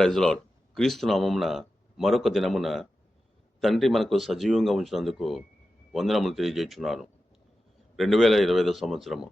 ప్రైజ్లాడ్ క్రీస్తు నామమున మరొక దినమున తండ్రి మనకు సజీవంగా ఉంచినందుకు వందనములు తెలియజేస్తున్నాను రెండు వేల ఇరవై ఐదో సంవత్సరము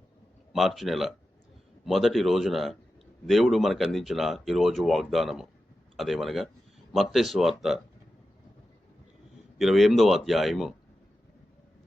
మార్చి నెల మొదటి రోజున దేవుడు మనకు అందించిన ఈరోజు వాగ్దానము. అదేమనగా మత్తయి వార్త ఇరవై ఎనిమిదవ అధ్యాయము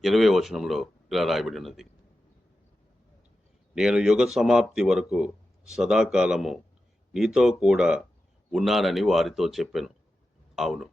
ఇరవై వచనంలో ఇలా రాయబడినది. నేను యుగ సమాప్తి వరకు సదాకాలము నీతో కూడా ఉన్నానని వారితో చెప్పాను. అవును.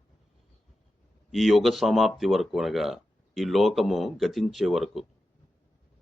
ఈ యుగ సమాప్తి వరకు అనగా ఈ లోకము గతించే వరకు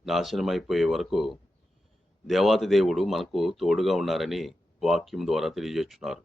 నాశనమైపోయే వరకు దేవాతి దేవుడు మనకు తోడుగా ఉన్నారని వాక్యం ద్వారా తెలియజేస్తున్నారు.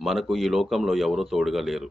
మనకు ఈ లోకంలో ఎవరో తోడుగా లేరు.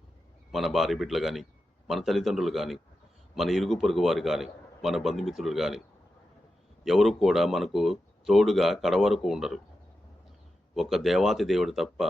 మన భార్య బిడ్డలు కానీ మన తల్లిదండ్రులు కానీ మన ఇరుగు పొరుగు వారు కానీ మన బంధుమిత్రులు కానీ ఎవరు కూడా మనకు తోడుగా కడవరకు ఉండరు. ఒక దేవాతి దేవుడు తప్ప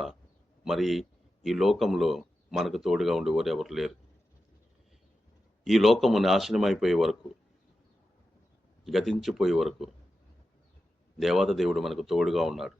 మరి ఈ లోకంలో మనకు తోడుగా ఉండేవారు ఎవరు లేరు. ఈ లోకము నాశనం అయిపోయే వరకు గతించిపోయే వరకు దేవాత దేవుడు మనకు తోడుగా ఉన్నాడు.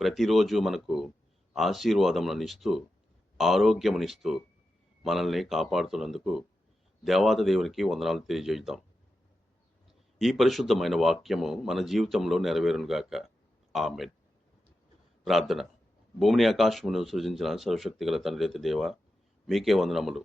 ప్రతిరోజు మనకు ఆశీర్వాదములనిస్తూ ఆరోగ్యమునిస్తూ మనల్ని కాపాడుతున్నందుకు దేవాత దేవునికి వందనాలు తెలియజేద్దాం. ఈ పరిశుద్ధమైన వాక్యము మన జీవితంలో నెరవేరునుగాక. ఆమెన్. ప్రార్థన. భూమిని ఆకాశమును సృజించిన సర్వశక్తి గల తండ్రి దేవ మీకే వందనములు.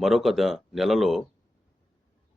మరొక ద- నెలలో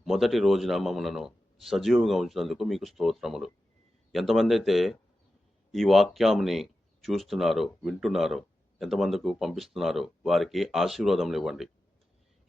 మొదటి రోజున మమ్మలను సజీవంగా ఉంచినందుకు మీకు స్తోత్రములు. ఎంతమంది అయితే ఈ వాక్యాన్ని చూస్తున్నారో వింటున్నారో ఎంతమందికి పంపిస్తున్నారో వారికి ఆశీర్వాదం ఇవ్వండి.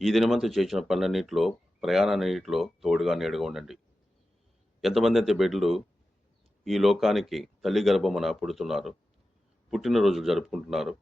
ఈ దినమంతా చేసిన పనులన్నింటిలో ప్రయాణాన్నింటిలో తోడుగా నేడుగా ఉండండి. ఎంతమంది అయితే బిడ్డలు ఈ లోకానికి తల్లి గర్భమున పుడుతున్నారు పుట్టినరోజులు జరుపుకుంటున్నారు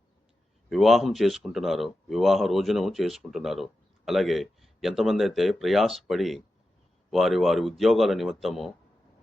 వివాహం చేసుకుంటున్నారు వివాహ రోజును చేసుకుంటున్నారు. అలాగే ఎంతమంది అయితే ప్రయాసపడి వారి వారి ఉద్యోగాల నిమిత్తము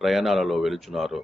ప్రయాణాలలో వెళుచున్నారో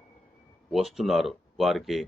వస్తున్నారు వారికి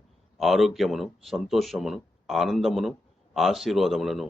ఆరోగ్యమును సంతోషమును ఆనందమును ఆశీర్వాదములను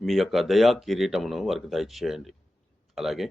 మీ యొక్క దయా కిరీటమును వారికి దయచేయండి. అలాగే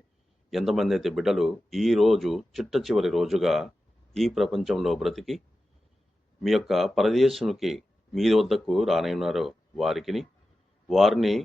ఎంతమంది అయితే బిడ్డలు ఈ రోజు చిట్ట చివరి రోజుగా ఈ ప్రపంచంలో బ్రతికి మీ యొక్క పరదేశునికి మీ వద్దకు రానయ్యున్నారో వారికిని వారిని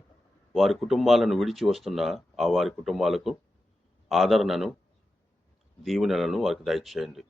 వారి కుటుంబాలను విడిచి వస్తున్న ఆ వారి కుటుంబాలకు ఆదరణను దీవెనలను వారికి దయచేయండి.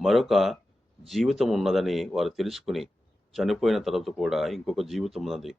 మరొక జీవితం ఉన్నదని వారు తెలుసుకుని చనిపోయిన తర్వాత కూడా ఇంకొక జీవితం ఉన్నది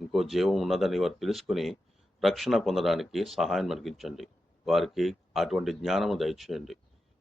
ఇంకో జీవం ఉన్నదని వారు తెలుసుకుని రక్షణ పొందడానికి సహాయం కలిగించండి వారికి అటువంటి జ్ఞానము దయచేయండి.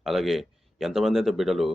అలాగే ఎంతమంది అయితే బిడ్డలు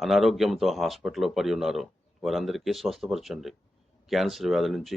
అనారోగ్యంతో హాస్పిటల్లో పడి ఉన్నారో. వారందరికీ స్వస్థపరచండి. క్యాన్సర్ వ్యాధి నుంచి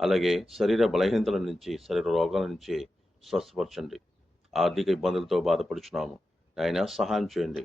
అలాగే శరీర బలహీనతల నుంచి శరీర రోగాల నుంచి స్వస్థపరచండి. ఆర్థిక ఇబ్బందులతో బాధపడుచున్నాము. ఆయన సహాయం చేయండి.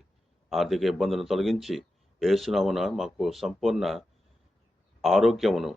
ఆర్థిక ఇబ్బందులను తొలగించి ఏసునామున మాకు సంపూర్ణ ఆరోగ్యమును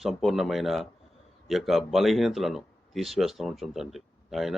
సంపూర్ణమైన ఈ యొక్క బలహీనతలను తీసివేస్తూ ఉంచుంతండి ఆయన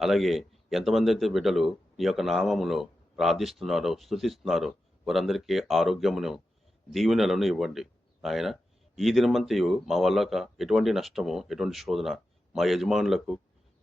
అలాగే ఎంతమంది అయితే బిడ్డలు ఈ యొక్క నామములో ప్రార్థిస్తున్నారో స్థుతిస్తున్నారో వారందరికీ ఆరోగ్యమును దీవెనలను ఇవ్వండి. ఆయన ఈ దినమంతయు మా వల్ల ఎటువంటి నష్టము ఎటువంటి శోధన మా యజమానులకు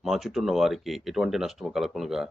మా చుట్టూ ఉన్న వారికి ఎటువంటి నష్టము కలగకుండా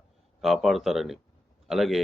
కాపాడతారని. అలాగే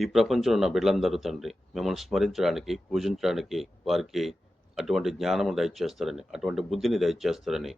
ఈ ప్రపంచంలో ఉన్న బిడ్డలందరూ తండ్రి మిమ్మల్ని స్మరించడానికి పూజించడానికి వారికి అటువంటి జ్ఞానము దయచేస్తారని అటువంటి బుద్ధిని దయచేస్తారని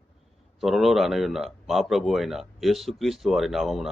త్వరలో రానయున్న మా ప్రభు అయిన యేసుక్రీస్తు వారి నామమున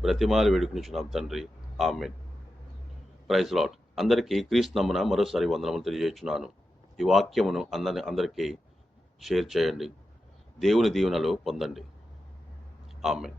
బ్రతిమాలు వేడుకునిచున్నాం తండ్రి. ఆమెన్. ప్రైజ్ లాట్ అందరికీ క్రీస్తు నమ్మున మరోసారి వందనములు తెలియజేస్తున్నాను ఈ వాక్యమును అందరి అందరికీ షేర్ చేయండి. దేవుని దీవెనలు పొందండి. ఆమె